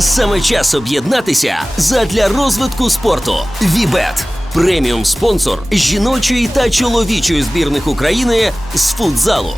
Саме час об'єднатися задля розвитку спорту. Вібет преміум спонсор жіночої та чоловічої збірних України з футзалу.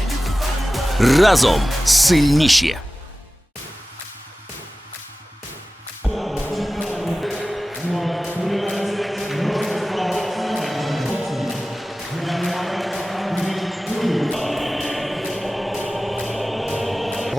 Разом сильніші.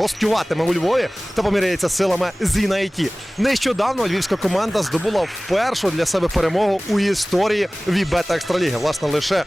Гостюватиме у Львові та поміряється силами з Інайті. Нещодавно львівська команда здобула впершу для себе перемогу у історії Вібета Екстраліги. Власне, лише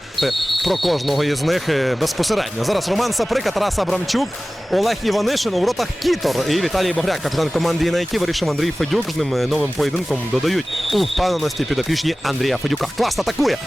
про кожного із них е, безпосередньо. Зараз Роман Саприка, Тарас Абрамчук, Олег Іванишин у воротах Кітор і Віталій Богряк, капітан команди Інайті, вирішив Андрій Федюк. З ним е, новим поєдинком додають у впевненості підопічні Андрія Федюка. Клас атакує.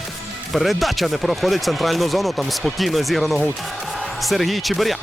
Передача не проходить центральну зону. Там спокійно зіграно гол Сергій Чебиряк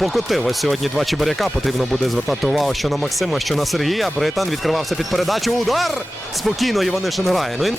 покотив ось сьогодні два чебаряка. Потрібно буде звертати увагу, що на Максима, що на Сергія. Британ відкривався під передачу. Удар! Спокійно Іванишин грає. Ну і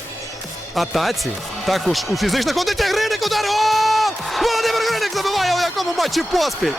атаці. Також у фізичних кондиціях Гриник удар! О! Володимир Гриник забиває у якому матчі поспіль.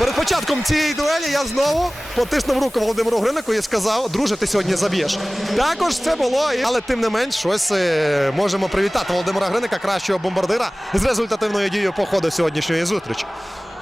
Перед початком цієї дуелі я знову потиснув руку Володимиру Гринику і сказав, друже, ти сьогодні заб'єш. Також це було, але тим не менш, щось е, можемо привітати Володимира Гриника, кращого бомбардира, з результативною дією по ходу сьогоднішньої зустрічі.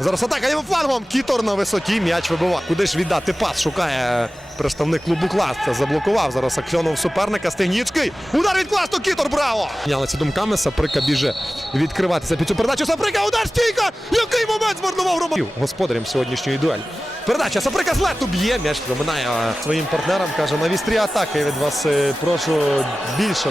Зараз атака йому флангом. Кітор на висоті. М'яч вибивав. Куди ж віддати пас? Шукає представник клубу клас. Це заблокував зараз аксьонов суперника. Стегніцький. Удар від класу. Кітор. Браво! Мінялися думками. Саприка біже відкриватися під цю передачу. Саприка. Удар стійка! Який момент змарнував Роман? Господарем сьогоднішньої дуелі. Передача. Саприка з лету б'є. М'яч проминає своїм партнерам. Каже, на вістрі атаки від вас е, прошу більше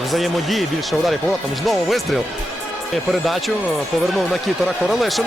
взаємодії, більше ударів поворотом. Знову вистріл. Передачу повернув на Кітора Королишин.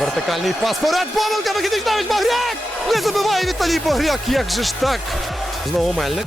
Вертикальний пас. Вперед, помилка, вихідний навіть Багряк! Не забиває Віталій Багряк. Як же ж так? Знову Мельник.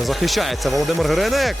Е, Захищається Володимир Гриник.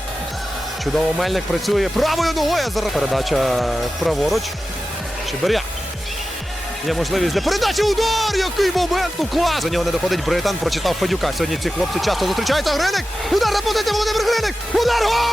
Чудово Мельник працює правою ногою. Зараз передача праворуч. Чебиряк. Є можливість для передачі. Удар! Який момент! Ну клас! За нього не доходить Британ. Прочитав Федюка. Сьогодні ці хлопці часто зустрічаються. Гриник! Удар на позиції Володимир Гриник! Удар! Гол!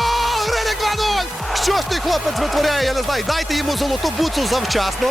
Гриник 2-0! Що ж той хлопець витворяє? Я не знаю. Дайте йому золоту буцу завчасно.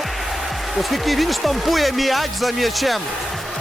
Оскільки він штампує м'яч за м'ячем.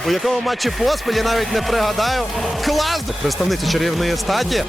У якому матчі поспіль, я навіть не пригадаю. Клас! Представниці чарівної статі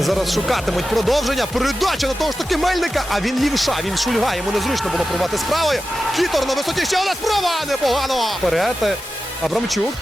зараз шукатимуть продовження. Передача на того ж таки Мельника, а він лівша, він шульга. Йому незручно було пробувати з правої. Кітор на висоті ще одна спроба! Непогано! Вперед. е, Абрамчук.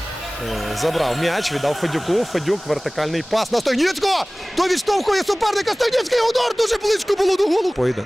Е, Забрав м'яч, віддав Федюку. Федюк, вертикальний пас на Стегніцького. То відштовхує суперника. Стегніцький удар дуже близько було до голу. Поїде.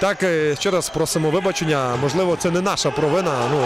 Так, е, ще раз просимо вибачення. Можливо, це не наша провина. Ну,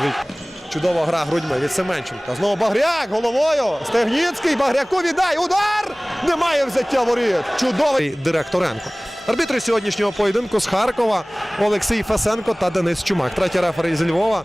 звідь. Чудова гра грудьми від Семенченка. Знову Багряк головою. Стегніцький. Багряку віддай. Удар! Немає взяття воріт. Чудовий Директоренко. Арбітри сьогоднішнього поєдинку з Харкова Олексій Фесенко та Денис Чумак. Третій рефері з Львова.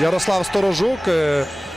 Ярослав Сторожук.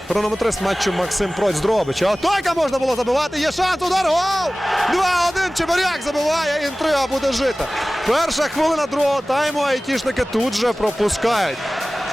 Хронометрист матчу Максим Проць Дробич. Атака можна було забивати. Є шанс. Удар. Гол! 2-1. Чебиряк забиває. Інтрига буде жити. Перша хвилина другого тайму. Айтішники тут же пропускають.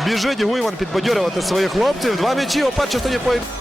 Біжить Гуйван підбадьорювати своїх хлопців. Два м'ячі у першій стані поєдинку.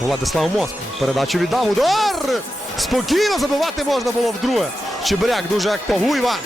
Владислав Москва. Передачу віддав. Удар! Спокійно забивати можна було вдруге. Чебиряк дуже активно. Гуйван.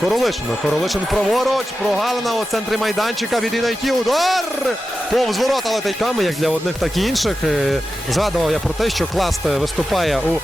Королишин. Королишин праворуч. Прогалина у центрі майданчика від Інайті. Удар! Повз ворота летить як для одних, так і інших. Е, Згадував я про те, що Класт виступає у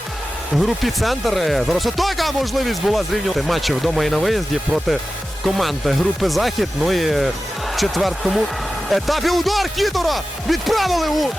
групі центр. Е, Зараз атака можливість була зрівнювати матчі вдома і на виїзді проти команди групи Захід. Ну і е, в четвертому етапі удар Кітора відправили у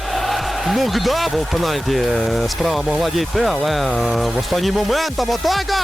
Нугда. Був пенальті. е, Справа могла дійти, але е, в останній момент там атака.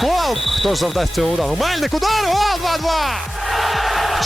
Фол. Хто ж завдасть цього удару? Мельник удар. Гол 2-2.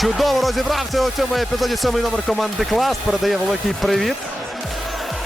Чудово розібрався у цьому епізоді сьомий номер команди Клас. Передає великий привіт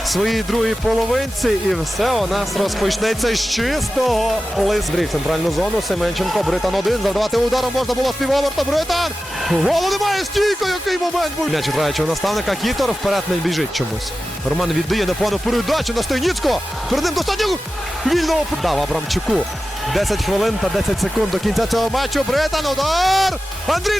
своїй другій половинці. І все у нас розпочнеться з чистого лист. Дрів центральну зону. Семенченко. Британ один. Завдавати ударом можна було співоверто. Британ. Голу немає стійко. Який момент був. М'яч граючого наставника. Кітор вперед не біжить чомусь. Роман віддає непогану передачу на Стойніцького. Перед ним достатньо вільного дав Абрамчуку. 10 хвилин та 10 секунд до кінця цього матчу. Британ удар! Андрій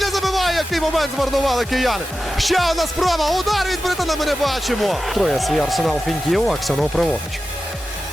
не забиває, який момент змарнували кияни. Ще одна спроба. Удар від Британа ми не бачимо. Троє свій арсенал фінтів. Аксьонов праворуч.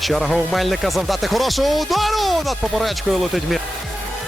Черга у Мельника завдати хорошого удару. Над поперечкою летить м'яч.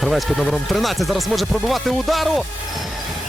Гравець під номером 13 зараз може пробивати удару.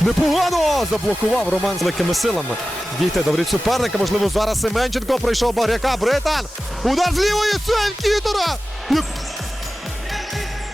Непогано заблокував Роман з великими силами. дійти до суперника. Можливо, зараз Семенченко пройшов Багряка. Британ. Удар з лівої Кітора.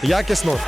Якісно.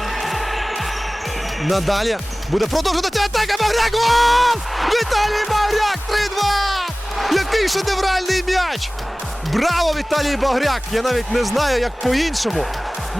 Надалі буде продовжувати атака. Багряк. Гол! Віталій Багряк! 3-2! Який шедевральний м'яч! Браво, Віталій Багряк! Я навіть не знаю, як по-іншому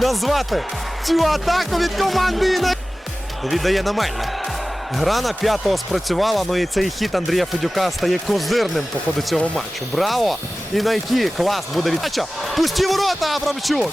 назвати цю атаку від команди. Віддає на Мельник. Гра на п'ятого спрацювала, ну і цей хід Андрія Федюка стає козирним по ходу цього матчу. Браво! І найкі клас буде від Пусті ворота Абрамчук.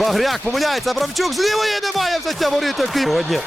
Багряк помиляється. Абрамчук з лівої немає взяття воріт, який сьогодні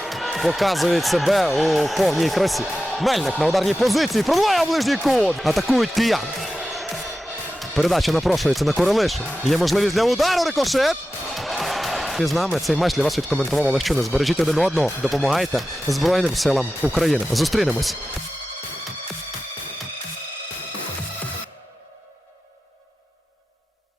показують себе у повній красі. Мельник на ударній позиції. Пробиває ближній кут. Атакують киян. Передача напрошується на Королишин. Є можливість для удару. Рикошет. І з нами цей матч для вас відкоментував Олег Чунес. Збережіть один одного, допомагайте Збройним силам України. Зустрінемось.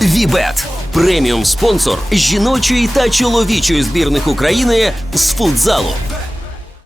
Вібет преміум спонсор жіночої та чоловічої збірних України з футзалу.